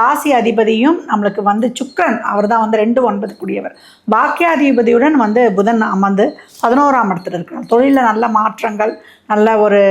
ராசி அதிபதியும் நம்மளுக்கு வந்து சுக்கிரன் அவர் தான் வந்து ரெண்டு ஒன்பது கூடியவர் பாக்கியாதிபதியுடன் வந்து புதன் அமர்ந்து பதினோராம் இடத்துல இருக்கிறார். தொழிலில் நல்ல மாற்றங்கள் நல்ல ஒரு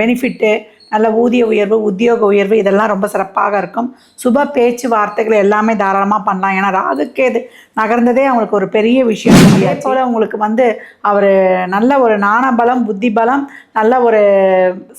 பெனிஃபிட்டு நல்ல ஊதிய உயர்வு உத்தியோக உயர்வு இதெல்லாம் ரொம்ப சிறப்பாக இருக்கும். சுப பேச்சு வார்த்தைகள் எல்லாமே தாராளமாக பண்ணலாம். ஏன்னா ராகுக்கேது நகர்ந்ததே அவங்களுக்கு ஒரு பெரிய விஷயம். அதே போல் உங்களுக்கு வந்து அவர் நல்ல ஒரு நாணபலம் புத்தி பலம் நல்ல ஒரு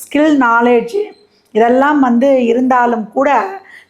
ஸ்கில் நாலேஜ் இதெல்லாம் வந்து இருந்தாலும் கூட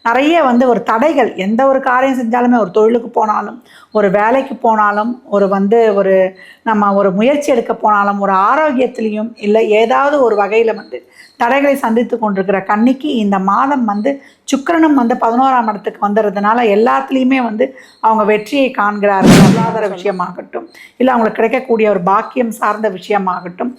நிறைய வந்து ஒரு தடைகள். எந்த ஒரு காரியம் செஞ்சாலுமே ஒரு தொழிலுக்கு போனாலும் ஒரு வேலைக்கு போனாலும் ஒரு வந்து ஒரு நம்ம ஒரு முயற்சி எடுக்க போனாலும் ஒரு ஆரோக்கியத்துலேயும் இல்லை ஏதாவது ஒரு வகையில் வந்து தடைகளை சந்தித்து கொண்டிருக்கிற கன்னிக்கு இந்த மாதம் வந்து சுக்கரனும் வந்து பதினோராம் இடத்துக்கு வந்துடுறதுனால எல்லாத்துலேயுமே வந்து அவங்க வெற்றியை காண்கிறார்கள். பொருளாதார விஷயமாகட்டும் இல்லை அவங்களுக்கு கிடைக்கக்கூடிய ஒரு பாக்கியம் சார்ந்த விஷயமாகட்டும்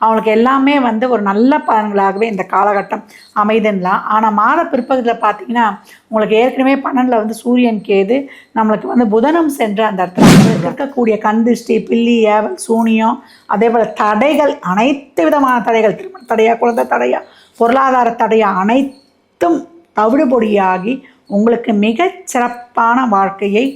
அவங்களுக்கு எல்லாமே வந்து ஒரு நல்ல பலன்களாகவே இந்த காலகட்டம் அமைதுன்னலாம் ஆனால் மாத பிற்பகுதியில் பார்த்தீங்கன்னா உங்களுக்கு ஏற்கனவே பன்னெண்டில் வந்து சூரியன் கேது நம்மளுக்கு வந்து புதனம் சென்று அந்த இடத்துல இருக்கக்கூடிய கந்திஷ்டி பில்லி ஏவல் சூனியம் அதே போல் தடைகள் அனைத்து விதமான தடைகள் திருமண தடையா குழந்தை தடையா பொருளாதார தடைய அனைத்தும் தவிடுபொடியாகி உங்களுக்கு மிக சிறப்பான வாழ்க்கையை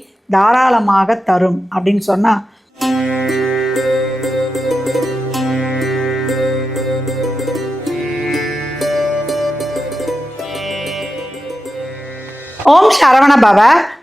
தாராளமாக தரும் அப்படின்னு சொன்னால் ஓம் சரவண பவ.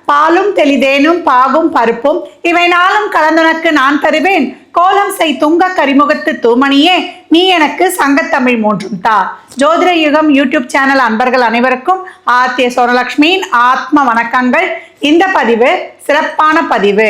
பாலும் தெளிதேனும் பாகும் பருப்பும் இவை நாளும் கலந்துனக்கு நான் தருவேன். கோலம் செய் துங்க கரிமுகத்து தூமணியே. நீ எனக்கு சங்கத்தமிழ் மூன்றும் தா. ஜோதிட யுகம் யூடியூப் சேனல் அன்பர்கள் அனைவருக்கும் ஆத்திய சோனலக்ஷ்மியின் ஆத்ம வணக்கங்கள். இந்த பதிவு சிறப்பான பதிவு.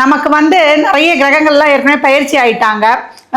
நமக்கு வந்து நிறைய கிரகங்கள்லாம் ஏற்கனவே பயிற்சி ஆயிட்டாங்க.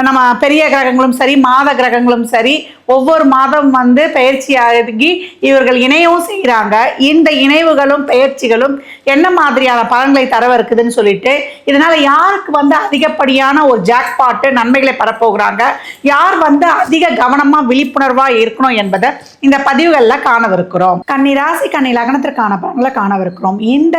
நம்ம பெரிய கிரகங்களும் சரி மாத கிரகங்களும் சரி ஒவ்வொரு மாதம் வந்து பயிற்சியாகி இவர்கள் இணையவும் செய்கிறாங்க இந்த இணைவுகளும் பயிற்சிகளும் என்ன மாதிரியான பலன்களை தரவ இருக்குதுன்னு சொல்லிட்டு இதனால யாருக்கு வந்து அதிகப்படியான ஒரு ஜாக்பாட்டு நன்மைகளை பரப்போகிறாங்க யார் வந்து அதிக கவனமாக விழிப்புணர்வாக இருக்கணும் என்பதை இந்த பதிவுகளில் காணவிருக்கிறோம். கன்னி ராசி கன்னி லக்னத்திற்கான பலன்களை காணவிருக்கிறோம். இந்த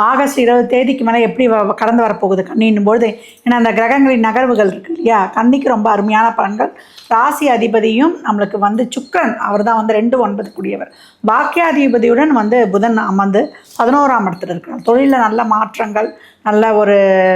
ஆகஸ்ட் இருபது தேதிக்கு மேலே எப்படி வ- கடந்து வரப்போகுது கண்ணின்னும் பொழுது ஏன்னா அந்த கிரகங்களின் நகர்வுகள் இருக்கு இல்லையா? கன்னிக்கு ரொம்ப அருமையான பலன்கள். ராசி அதிபதியும் நம்மளுக்கு வந்து சுக்கிரன். அவர் தான் வந்து ரெண்டு ஒன்பது கூடியவர் பாக்கியாதிபதியுடன் வந்து புதன் அமர்ந்து பதினோராம் இடத்துல இருக்கிறார். தொழிலில் நல்ல மாற்றங்கள் நல்ல ஒரு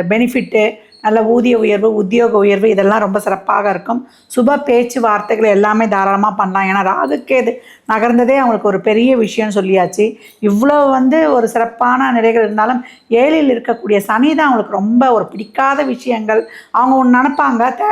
பெனிஃபிட்டு நல்ல ஊதிய உயர்வு உத்தியோக உயர்வு இதெல்லாம் ரொம்ப சிறப்பாக இருக்கும். சுப பேச்சு வார்த்தைகள் எல்லாமே தாராளமாக பண்ணலாம். ஏன்னா ராகுக்கேது நகர்ந்ததே அவங்களுக்கு ஒரு பெரிய விஷயம்னு சொல்லியாச்சு. இவ்வளோ வந்து ஒரு சிறப்பான நிலைகள் இருந்தாலும் ஏழில் இருக்கக்கூடிய சனி தான் அவங்களுக்கு ரொம்ப ஒரு பிடிக்காத விஷயங்கள். அவங்க ஒன்று நினப்பாங்க தே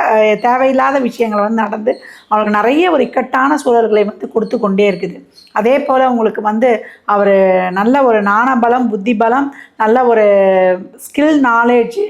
தேவையில்லாத விஷயங்கள் வந்து நடந்து அவங்களுக்கு நிறைய ஒரு இக்கட்டான சூழல்களை வந்து கொடுத்து கொண்டே இருக்குது. அதே போல் உங்களுக்கு வந்து அவர் நல்ல ஒரு நாணபலம் புத்தி பலம் நல்ல ஒரு ஸ்கில் நாலேஜ்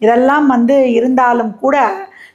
இதெல்லாம் வந்து இருந்தாலும் கூட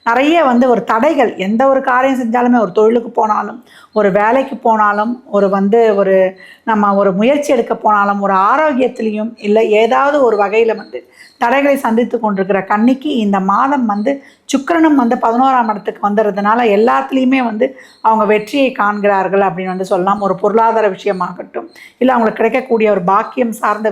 நிறைய வந்து ஒரு தடைகள். எந்த ஒரு காரியம் செஞ்சாலுமே ஒரு தொழிலுக்கு போனாலும் ஒரு வேலைக்கு போனாலும் ஒரு வந்து ஒரு நம்ம ஒரு முயற்சி எடுக்க போனாலும் ஒரு ஆரோக்கியத்துலேயும் இல்லை ஏதாவது ஒரு வகையில் வந்து தடைகளை சந்தித்து கொண்டிருக்கிற கன்னிக்கு இந்த மாதம் வந்து சுக்கரனும் வந்து பதினோராம் இடத்துக்கு வந்துடுறதுனால எல்லாத்துலேயுமே வந்து அவங்க வெற்றியை காண்கிறார்கள் அப்படின்னு வந்து சொல்லலாம். ஒரு பொருளாதார விஷயமாகட்டும் இல்லை அவங்களுக்கு கிடைக்கக்கூடிய ஒரு பாக்கியம் சார்ந்த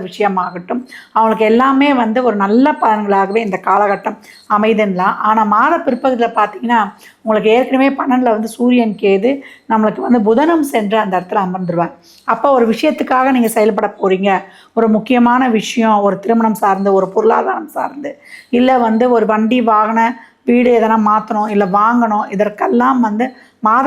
விஷயமாகட்டும் அவங்களுக்கு எல்லாமே வந்து ஒரு நல்ல பலன்களாகவே இந்த காலகட்டம் அமைதுன்னலாம் ஆனால் மாத பிற்பகுதியில் பார்த்தீங்கன்னா உங்களுக்கு ஏற்கனவே பன்னெண்டில் வந்து சூரியன் கேது நம்மளுக்கு வந்து புதனம் சென்று அந்த இடத்துல அமர்ந்துருவார். அப்போ ஒரு விஷயத்துக்காக நீங்கள் செயல்பட போகிறீங்க ஒரு முக்கியமான விஷயம் ஒரு திருமணம் சார்ந்து ஒரு பொருளாதாரம் சார்ந்து. இல்லை வந்து ஒரு வண்டி வாகன வீடு எதனா மாற்றணும் இல்லை வாங்கணும் இதற்கெல்லாம் வந்து மாத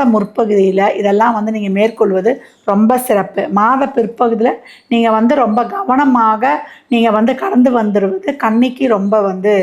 முற்பகுதியில் இதெல்லாம் வந்து நீங்கள் மேற்கொள்வது ரொம்ப சிறப்பு. மாத பிற்பகுதியில் நீங்கள் வந்து ரொம்ப கவனமாக நீங்கள் வந்து கடந்து வந்துடுவது கண்ணிக்கு ரொம்ப வந்து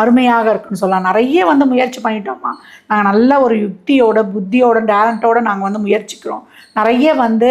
அருமையாக இருக்குன்னு சொல்லலாம். நிறைய வந்து முயற்சி பண்ணிட்டோம்மா நாங்கள் நல்ல ஒரு யுக்தியோட புத்தியோட டேலண்ட்டோட நாங்கள் வந்து முயற்சிக்கிறோம். நிறைய வந்து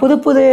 புது புது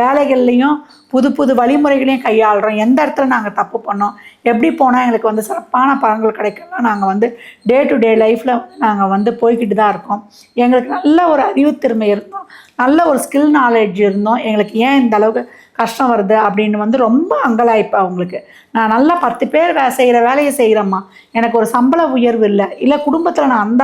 வேலைகள்லையும் புது புது வழிமுறைகளையும் கையாளுறோம். எந்த இடத்துல நாங்கள் தப்பு பண்ணோம்? எப்படி போனால் எங்களுக்கு வந்து சிறப்பான பலன்கள் கிடைக்கலாம் நாங்கள் வந்து டே டு டே லைஃப்பில் நாங்கள் வந்து போய்கிட்டு தான் இருக்கோம். எங்களுக்கு நல்ல ஒரு அறிவுத்திறமை இருந்தோம். நல்ல ஒரு ஸ்கில் நாலேஜ் இருந்தோம். எங்களுக்கு ஏன் இந்த அளவுக்கு கஷ்டம் வருது அப்படின்னு வந்து ரொம்ப அங்கலாய்ப்பு அவங்களுக்கு. நான் நல்லா பத்து பேர் வே செய்கிற வேலையை செய்கிறேம்மா எனக்கு ஒரு சம்பள உயர்வு இல்லை. இல்லை குடும்பத்தில் நான் அந்த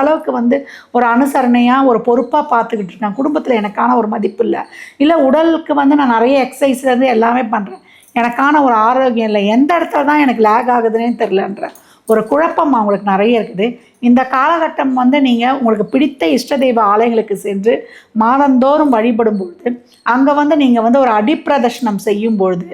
அளவுக்கு வந்து ஒரு அனுசரணையாக ஒரு பொறுப்பாக பார்த்துக்கிட்டு இருக்கேன். குடும்பத்தில் எனக்கான ஒரு மதிப்பு இல்லை. இல்லை உடலுக்கு வந்து நான் நிறைய எக்ஸசைஸ்லேருந்து எல்லாமே பண்ணுறேன் எனக்கான ஒரு ஆரோக்கியம் இல்லை. எந்த இடத்துல தான் எனக்கு லேக் ஆகுதுன்னே தெரிலன்றேன் ஒரு குழப்பம் அவங்களுக்கு நிறைய இருக்குது. இந்த காலகட்டம் வந்து நீங்கள் உங்களுக்கு பிடித்த இஷ்ட தெய்வ ஆலயங்களுக்கு சென்று மாதந்தோறும் வழிபடும் பொழுது அங்கே வந்து நீங்கள் வந்து ஒரு அடிப்பிரதர்ஷனம் செய்யும் பொழுது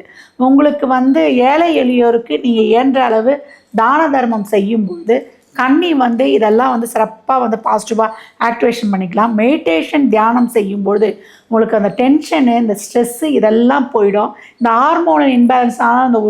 உங்களுக்கு வந்து ஏழை எளியோருக்கு நீங்கள் இயன்ற அளவு தான தர்மம் செய்யும் பொழுது கண்ணி வந்து இதெல்லாம் வந்து சிறப்பாக வந்து பாசிட்டிவாக ஆக்டிவேஷன் பண்ணிக்கலாம். மெடிடேஷன் தியானம் செய்யும்பொழுது உங்களுக்கு அந்த டென்ஷனு இந்த ஸ்ட்ரெஸ்ஸு இதெல்லாம் போயிடும். இந்த ஹார்மோனல் இன்பேலன்ஸான அந்த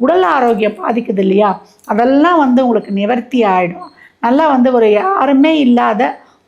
உடல் ஆரோக்கியம் பாதிக்குது இல்லையா? அதெல்லாம் வந்து உங்களுக்கு நிவர்த்தி ஆகிடும் நல்லா வந்து ஒரு யாருமே இல்லாத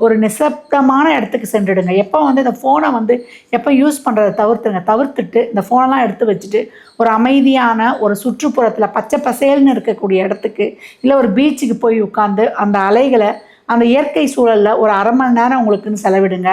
ஒரு நிசப்தமான இடத்துக்கு சென்றுடுங்க. எப்போ வந்து இந்த ஃபோனை வந்து எப்போ யூஸ் பண்ணுறதை தவிர்த்துங்க தவிர்த்துட்டு இந்த ஃபோனெல்லாம் எடுத்து வச்சுட்டு ஒரு அமைதியான ஒரு சுற்றுப்புறத்தில் பச்சை பசேல்னு இருக்கக்கூடிய இடத்துக்கு இல்லை ஒரு பீச்சுக்கு போய் உட்காந்து அந்த அலைகளை அந்த இயற்கை சூழலில் ஒரு அரை மணி நேரம் உங்களுக்குன்னு செலவிடுங்க.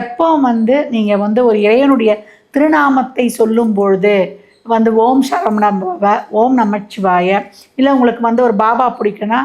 எப்போ வந்து நீங்கள் வந்து ஒரு இறைவனுடைய திருநாமத்தை சொல்லும் பொழுது வந்து ஓம் சரவணம் பவ ஓம் நமச்சிவாய இல்லை உங்களுக்கு வந்து ஒரு பாபா பிடிக்குன்னா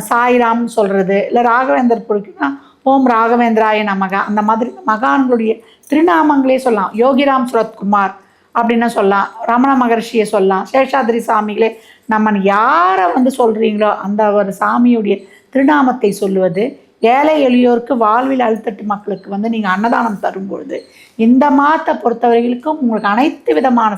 சாய்ராம் சொல்கிறது இல்லை ராகவேந்தர் பிடிக்குன்னா ஓம் ராகவேந்திராய நமக அந்த மாதிரி மகான்களுடைய திருநாமங்களே சொல்லலாம். யோகிராம் சுரத்குமார் அப்படின்னு சொல்லலாம் ரமண மகர்ஷியை சொல்லலாம் சேஷாதிரி சாமிகளே நம்ம யாரை வந்து சொல்கிறீங்களோ அந்த ஒரு சாமியுடைய திருநாமத்தை சொல்லுவது ஏழை எளியோருக்கு வாழ்வில் அழுத்தட்டு மக்களுக்கு வந்து நீங்கள் அன்னதானம் தரும்பொழுது இந்த மாதத்தை பொறுத்தவரைகளுக்கும் உங்களுக்கு அனைத்து விதமான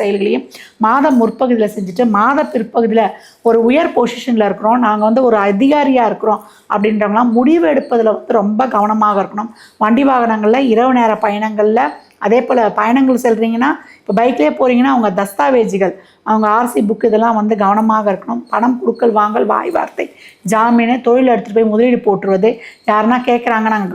செயல்களையும் மாதம் முற்பகுதியில் செஞ்சுட்டு மாத பிற்பகுதியில் ஒரு உயர் பொசிஷனில் இருக்கிறோம். நாங்கள் வந்து ஒரு அதிகாரியாக இருக்கிறோம் அப்படின்றவங்களாம் முடிவு எடுப்பதில் வந்து ரொம்ப கவனமாக இருக்கணும். வண்டி வாகனங்களில் இரவு நேர பயணங்களில் அதே போல் பயணங்கள் செல்றீங்கன்னா இப்போ பைக்லேயே போகிறீங்கன்னா அவங்க தஸ்தாவேஜுகள் அவங்க ஆர்சி புக் இதெல்லாம் வந்து கவனமாக இருக்கணும். பணம் கொடுக்கல் வாங்கல் வாய் வார்த்தை ஜாமீனு தொழில் எடுத்துகிட்டு போய் முதலீடு போட்டுருவது. யாருன்னா கேட்குறாங்க நாங்கள்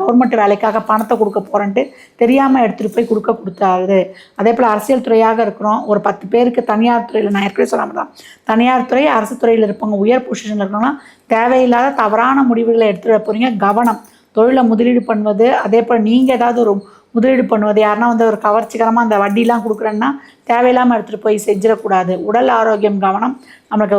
கவர்மெண்ட் வேலைக்காக பணத்தை கொடுக்க போகிறோன்ட்டு தெரியாமல் எடுத்துகிட்டு போய் கொடுக்க கொடுத்தாரு அதே போல் அரசியல் துறையாக இருக்கிறோம். ஒரு பத்து பேருக்கு தனியார் துறையில் நான் ஏற்கனவே சொல்லாமல் தான் தனியார் துறை அரசு துறையில் இருப்பவங்க உயர் பொசிஷனில் இருக்கணும்னா தேவையில்லாத தவறான முடிவுகளை எடுத்துகிட்டு போகிறீங்க கவனம் தொழிலை முதலீடு பண்ணுவது. அதே போல் நீங்கள் ஏதாவது ஒரு முதலீடு பண்ணுவது. யாருன்னா வந்து ஒரு கவர்ச்சிகரமாக அந்த வட்டிலாம் கொடுக்குறேன்னா தேவையில்லாமல் எடுத்துகிட்டு போய் செஞ்சிடக்கூடாது. உடல் ஆரோக்கியம் கவனம். நம்மளுக்கு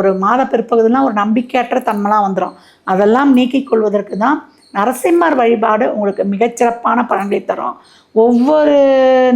ஒரு மாத பிற்பகுதிலாம் ஒரு நம்பிக்கையற்ற தன்மைலாம் வந்துடும் அதெல்லாம் நீக்கிக் கொள்வதற்கு தான் நரசிம்மர் வழிபாடு உங்களுக்கு மிகச்சிறப்பான பலன்களை தரும். ஒவ்வொரு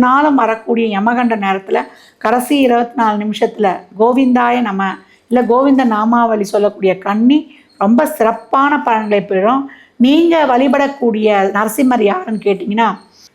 நாளும் வரக்கூடிய யமகண்ட நேரத்தில் கடைசி இருபத்தி நாலு நிமிஷத்தில் கோவிந்தாய நம்ம இல்லை கோவிந்த நாமாவளி சொல்லக்கூடிய கன்னி ரொம்ப சிறப்பான பலன்களை பெறும். நீங்கள் வழிபடக்கூடிய நரசிம்மர் யாருன்னு கேட்டிங்கன்னா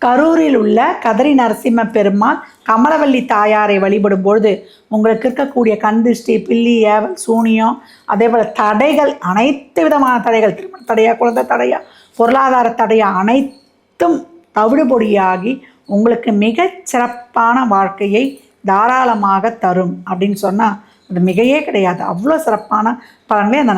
கரூரில் உள்ள கதரி நரசிம்ம பெருமாள் கமலவல்லி தாயாரை வழிபடும் பொழுது உங்களுக்கு இருக்கக்கூடிய கண் திருஷ்டி பில்லி ஏவல் சூனியம் அதே போல் தடைகள் அனைத்து விதமான தடைகள் திருமண தடையா குழந்தை தடையா பொருளாதார தடையா அனைத்தும் தவிடுபொடியாகி உங்களுக்கு மிகச் சிறப்பான வாழ்க்கையை தாராளமாக தரும் அப்படின்னு சொன்னால் அது மிகையே கிடையாது. அவ்வளோ சிறப்பான பலன்களை அந்த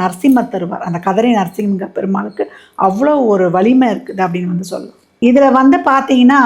நரசிம்ம தருவார். அந்த கதறி நரசிம்ம பெருமாளுக்கு அவ்வளோ ஒரு வலிமை இருக்குது அப்படின்னு வந்து சொல்லலாம். இதில் வந்து பார்த்தீங்கன்னா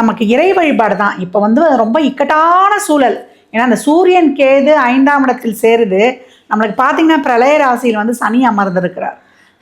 நமக்கு இறை வழிபாடு தான் இப்போ வந்து ரொம்ப இக்கட்டான சூழல். ஏன்னா அந்த சூரியன் கேது ஐந்தாம் இடத்தில் சேருது. நம்மளுக்கு பார்த்தீங்கன்னா பிரளய ராசியில் வந்து சனி அமர்ந்திருக்கிறார்.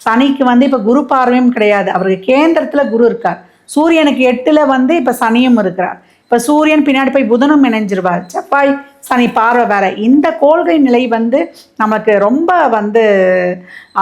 சனிக்கு வந்து இப்போ குரு பார்வையும் கிடையாது. அவருக்கு கேந்திரத்தில் குரு இருக்கார். சூரியனுக்கு எட்டில் வந்து இப்போ சனியும் இருக்கிறார். இப்போ சூரியன் பின்னாடி போய் புதனும் இணைஞ்சிருவார். செவ்வாய் சனி பார்வை வேற. இந்த கோள்கை நிலை வந்து நமக்கு ரொம்ப வந்து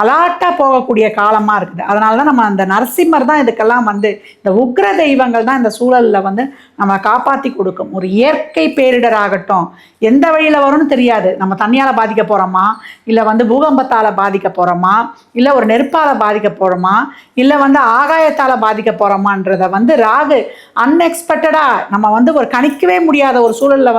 அலாட்டாக போகக்கூடிய காலமாக இருக்குது. அதனால தான் நம்ம அந்த நரசிம்மர் தான் இதுக்கெல்லாம் வந்து இந்த உக்ர தெய்வங்கள் தான் இந்த சூழலில் வந்து நம்ம காப்பாற்றி கொடுக்கும். ஒரு இயற்கை பேரிடர் ஆகட்டும் எந்த வழியில் வரும்னு தெரியாது. நம்ம தண்ணியால் பாதிக்க போகிறோமா இல்லை வந்து பூகம்பத்தால் பாதிக்க போகிறோமா இல்லை ஒரு நெருப்பால் பாதிக்க போகிறோமா இல்லை வந்து ஆகாயத்தால் பாதிக்க போகிறோமான்றத வந்து ராகு அன்எக்ஸ்பெக்டடாக நம்ம வந்து ஒரு கணிக்கவே முடியாத ஒரு சூழலில்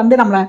வந்து நம்மளை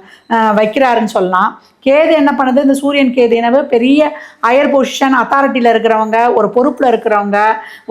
வைக்கிறாருன்னு சொல்லலாம். கேது என்ன பண்ணுது? இந்த சூரியன் கேது எனவே பெரிய ஹையர் பொசிஷன் அத்தாரிட்டியில் இருக்கிறவங்க ஒரு பொறுப்பில் இருக்கிறவங்க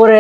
ஒரு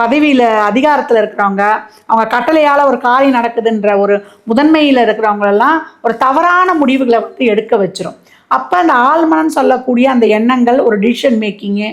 பதவியில் அதிகாரத்தில் இருக்கிறவங்க அவங்க கட்டளையால் ஒரு காரியம் நடக்குதுன்ற ஒரு முதன்மையில் இருக்கிறவங்களெல்லாம் ஒரு தவறான முடிவுகளை வந்து எடுக்க வச்சிரும். அப்போ அந்த ஆழ்மனன் சொல்லக்கூடிய அந்த எண்ணங்கள் ஒரு டிசிஷன் மேக்கிங்கு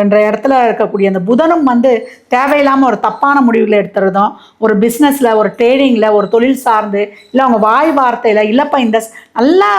என்ற இடத்துல இருக்கக்கூடிய அந்த புதனும் வந்து தேவையில்லாமல் ஒரு தப்பான முடிவுகளை எடுத்துறதும் ஒரு பிஸ்னஸில் ஒரு ட்ரேடிங்கில் ஒரு தொழில் சார்ந்து இல்லை அவங்க வாய் வார்த்தையில் இல்லைப்பா இந்த நல்லா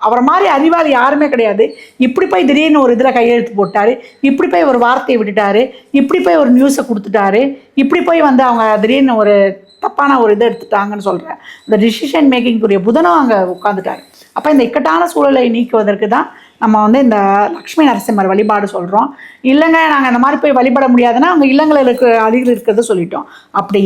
அவரை மாதிரி அறிவாளி யாருமே கிடையாது. இப்படி போய் திடீர்னு ஒரு இதில் கையெழுத்து போட்டார் இப்படி போய் ஒரு வார்த்தையை விட்டுட்டாரு இப்படி போய் ஒரு நியூஸை கொடுத்துட்டாரு இப்படி போய் வந்து அவங்க திடீர்னு ஒரு தப்பான ஒரு இதை எடுத்துட்டாங்கன்னு சொல்கிறேன் இந்த டிசிஷன் மேக்கிங்குரிய புதனும் அங்கே உட்காந்துட்டாரு அப்போ இந்த இக்கட்டான சூழலை நீக்குவதற்கு தான் நம்ம வந்து இந்த லக்ஷ்மி நரசிம்மர் வழிபாடு சொல்கிறோம் இல்லைங்க நாங்கள் இந்த மாதிரி போய் வழிபட முடியாதுன்னா அவங்க இல்லங்களில் இருக்க அதிகம் இருக்கிறத சொல்லிட்டோம். அப்படி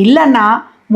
இல்லைன்னா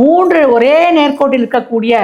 மூன்று ஒரே நேர்கோட்டில் இருக்கக்கூடிய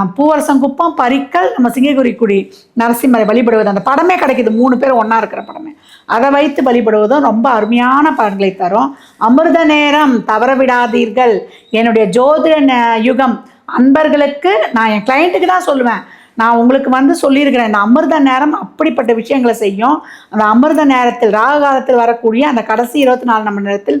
பூவரசங்குப்பம் பரிக்கல் நம்ம சிங்ககுரிக்குடி நரசிம்மரை வழிபடுவது அந்த படமே கிடைக்குது. மூணு பேர் ஒன்றா இருக்கிற படமே. அதை வைத்து வழிபடுவதும் ரொம்ப அருமையான பலன்களை தரும். அமிர்த நேரம் தவற விடாதீர்கள். என்னுடைய ஜோதிட யுகம் அன்பர்களுக்கு நான் என் கிளைண்ட்டுக்கு தான் சொல்லுவேன். நான் உங்களுக்கு வந்து சொல்லியிருக்கிறேன் இந்த அமிர்த நேரம் அப்படிப்பட்ட விஷயங்களை செய்யும். அந்த அமிர்த நேரத்தில் ராகு காலத்தில் வரக்கூடிய அந்த கடைசி இருபத்தி நாலு மணி நேரத்தில்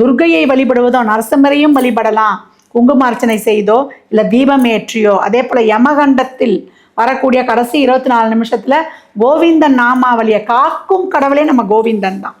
துர்கையை வழிபடுவதோ நரசிம்மரையும் வழிபடலாம். குங்குமார்ச்சனை செய்தோ இல்லை தீபம் ஏற்றியோ அதே போல் யமகண்டத்தில் வரக்கூடிய கடைசி இருபத்தி நாலு நிமிஷத்தில் கோவிந்தன் நாமாவளியை காக்கும் கடவுளே நம்ம கோவிந்தன் தான்.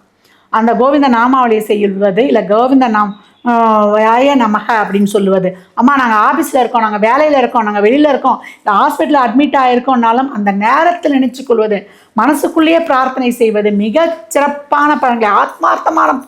அந்த கோவிந்த நாமாவளியை செய்வது இல்லை கோவிந்த நாம் வாய நமக அப்படின்னு சொல்லுவது. அம்மா நாங்கள் ஆஃபீஸில் இருக்கோம் நாங்கள் வேலையில் இருக்கோம் நாங்கள் வெளியில் இருக்கோம். இந்த ஹாஸ்பிட்டலில் அட்மிட் ஆகிருக்கோம்னாலும் அந்த நேரத்தில் நினச்சி கொள்வது மனசுக்குள்ளேயே பிரார்த்தனை செய்வது மிக சிறப்பான பழங்கள் ஆத்மார்த்தமான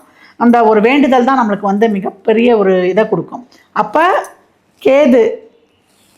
அந்த ஒரு வேண்டுதல் தான் நம்மளுக்கு வந்து மிகப்பெரிய ஒரு இதை கொடுக்கும். அப்போ கேது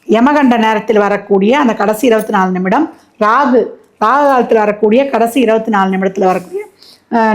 யமகண்ட நேரத்தில் வரக்கூடிய அந்த கடைசி இருபத்தி நாலு நிமிடம் ராகு ராகு காலத்தில் வரக்கூடிய கடைசி இருபத்தி நாலு நிமிடத்தில் வரக்கூடிய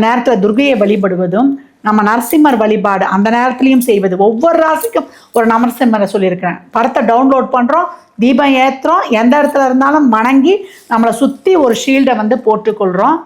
நேரத்தில் துர்கையை வழிபடுவதும் நம்ம நரசிம்மர் வழிபாடு அந்த நேரத்துலையும் செய்வது. ஒவ்வொரு ராசிக்கும் ஒரு நரசிம்மரை சொல்லியிருக்கிறேன். படத்தை டவுன்லோட் பண்ணுறோம் தீபம் ஏற்றுறோம் எந்த இடத்துல இருந்தாலும் வணங்கி நம்மளை சுற்றி ஒரு ஷீல்டை வந்து போட்டுக்கொள்கிறோம்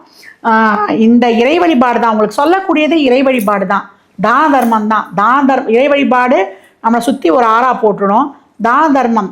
இந்த இறை வழிபாடு தான். உங்களுக்கு சொல்லக்கூடியது இறை வழிபாடு தான். தான தர்மம் தான். தான தர்மம் இறை வழிபாடு நம்மளை சுற்றி ஒரு ஆறா போட்டுடும் தான தர்மம்.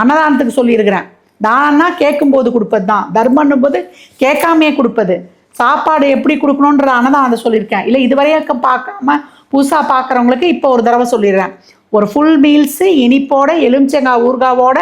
அன்னதானத்துக்கு சொல்லியிருக்கிறேன். தானம்னா கேட்கும்போது கொடுப்பது தான் தர்மன்னும் போது கேட்காமையே கொடுப்பது. சாப்பாடு எப்படி கொடுக்கணுன்ற அன்னதானத்தை சொல்லியிருக்கேன் இல்லை இதுவரையும் பார்க்காம புதுசாக பார்க்குறவங்களுக்கு இப்போ ஒரு தடவை சொல்லிடுறேன். ஒரு ஃபுல் மீல்ஸு இனிப்போட எலுமிச்சங்காய் ஊர்காவோட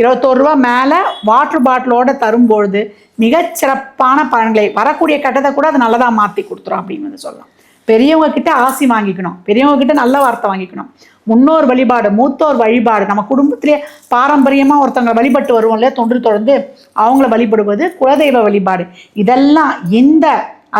இருபத்தோரு ரூபா மேலே வாட்டர் பாட்டிலோட தரும்பொழுது மிகச் சிறப்பான பலன்களை வரக்கூடிய கட்டத்தை கூட அது நல்லதாக மாற்றி கொடுத்துரும் அப்படின்னு வந்து சொல்லலாம். பெரியவங்க கிட்ட ஆசி வாங்கிக்கணும். பெரியவங்க கிட்ட நல்ல வார்த்தை வாங்கிக்கணும். முன்னோர் வழிபாடு மூத்தோர் வழிபாடு. நம்ம குடும்பத்திலே பாரம்பரியமாக ஒருத்தவங்க வழிபட்டு வருவோம் இல்லையா? தொன்று தொடர்ந்து அவங்கள வழிபடுவது குலதெய்வ வழிபாடு. இதெல்லாம் இந்த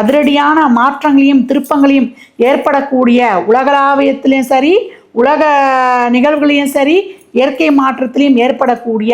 அதிரடியான மாற்றங்களையும் திருப்பங்களையும் ஏற்படக்கூடிய உலகளாவியத்திலையும் சரி உலக நிகழ்வுகளையும் சரி இயற்கை மாற்றத்திலையும் ஏற்படக்கூடிய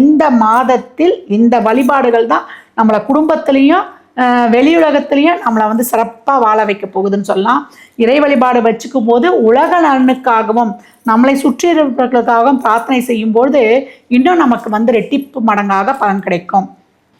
இந்த மாதத்தில் இந்த வழிபாடுகள் தான் நம்மளை குடும்பத்திலையும் வெளியுலகத்திலையும் நம்மளை வந்து சிறப்பாக வாழ வைக்க போகுதுன்னு சொல்லலாம். இறை வழிபாடு வச்சுக்கும் போது உலக நலனுக்காகவும் நம்மளை சுற்றி இருப்பவர்களுக்காகவும் பிரார்த்தனை செய்யும்போது இன்னும் நமக்கு வந்து ரெட்டிப்பு மடங்காக பலன் கிடைக்கும்.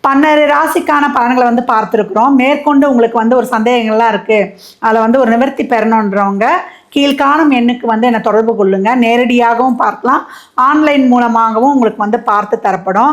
பன்னெண்டு ராசிக்கான பலன்களை வந்து பார்த்துருக்குறோம். மேற்கொண்டு உங்களுக்கு வந்து ஒரு சந்தேகங்கள்லாம் இருக்குது அதில் வந்து ஒரு நிவர்த்தி பெறணுன்றவங்க கீழ்காணும் எண்ணுக்கு வந்து என்னை தொடர்பு கொள்ளுங்கள் நேரடியாகவும் பார்க்கலாம். ஆன்லைன் மூலமாகவும் உங்களுக்கு வந்து பார்த்து தரப்படும்.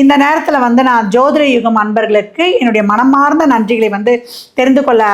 இந்த நேரத்தில் வந்து நான் ஜோதிட யுகம் அன்பர்களுக்கு என்னுடைய மனமார்ந்த நன்றிகளை வந்து தெரிந்து கொள்ள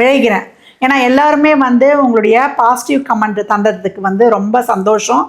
விளைகிறேன் ஏன்னா எல்லாருமே வந்து உங்களுடைய பாசிட்டிவ் கமெண்ட் தந்ததுக்கு வந்து ரொம்ப சந்தோஷம்.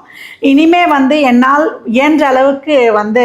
இனிமே வந்து என்னால் இயன்ற அளவுக்கு வந்து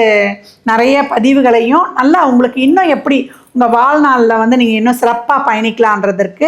நிறைய பதிவுகளையும் நல்லா உங்களுக்கு இன்னும் எப்படி உங்கள் வாழ்நாளில் வந்து நீங்கள் இன்னும் சிறப்பாக பயணிக்கலான்றதற்கு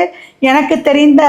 எனக்கு தெரிந்த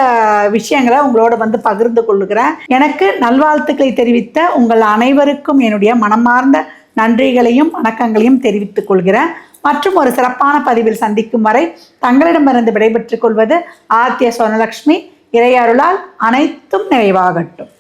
விஷயங்களை உங்களோட வந்து பகிர்ந்து கொள்ளுகிறேன். எனக்கு நல்வாழ்த்துக்களை தெரிவித்த உங்கள் அனைவருக்கும் என்னுடைய மனமார்ந்த நன்றிகளையும் வணக்கங்களையும் தெரிவித்துக் கொள்கிறேன். மற்றும் ஒரு சிறப்பான பதிவில் சந்திக்கும் வரை தங்களிடமிருந்து விடைபெற்றுக் கொள்வது ஆர்த்திய சொனலக்ஷ்மி இறையருளால் அனைத்தும் நிறைவாகட்டும்.